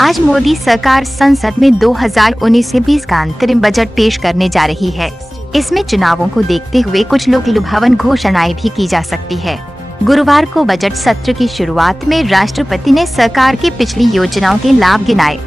आज मोदी सरकार संसद में 2019 से 20 का अंतरिम बजट पेश करने जा रही है। इसमें चुनावों को देखते हुए कुछ लोग लुभावन घोषणाएँ भी की जा सकती है। गुरुवार को बजट सत्र की शुरुआत में राष्ट्रपति ने सरकार की पिछली योजनाओं के लाभ गिनाए।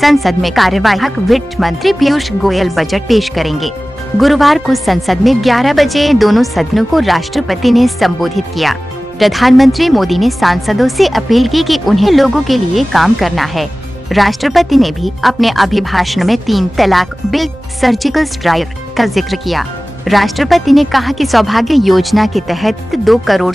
संसद में कार्यवाहक वित्त मंत्री पीयूष गोयल बजट पेश करेंगे। गुरुवार को संसद में 11 बजे दोनों सदनों को राष्ट्रपति ने संबोधित किया। प्रधानमंत्री मोदी ने सांसदों से अपील की कि उन्हें लोगों के लिए काम करना है। राष्ट्रपति ने भी अपने अभिभाषण में तीन तलाक बिल सर्जिकल स्ट्राइक का ज़िक्र किया। राष्ट्रपति ने कहा कि सौभाग्य योजना के तहत दो करोड़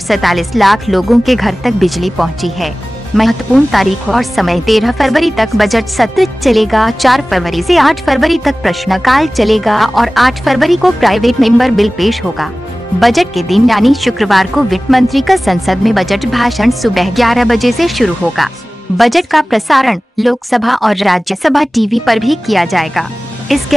सैतालीस लाख लोगों के घर तक बिजली पहुँची है। महत्वपूर्ण तारीख और समय तेरह फरवरी तक बजट सत्र चलेगा, चार फरवरी से आठ फरवरी तक प्रश्नकाल चलेगा और आठ फरवरी को प्राइवेट मेंबर बिल पेश होगा। बजट के दिन यानी शुक्रवार को वित्त मंत्री का संसद में बजट भाषण सुबह ग्यारह बजे से शुरू होगा। बजट का प्रसारण लोकसभा और राज्यसभा टीवी पर भी किया जाएगा। इसके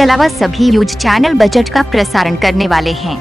अलावा सभी यूज़ चैनल बजट का प्रसारण करने वाले हैं।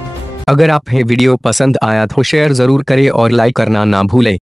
अगर आप ये वीडियो पसंद आया तो शेयर ज़रूर करें और लाइक करना ना भूलें।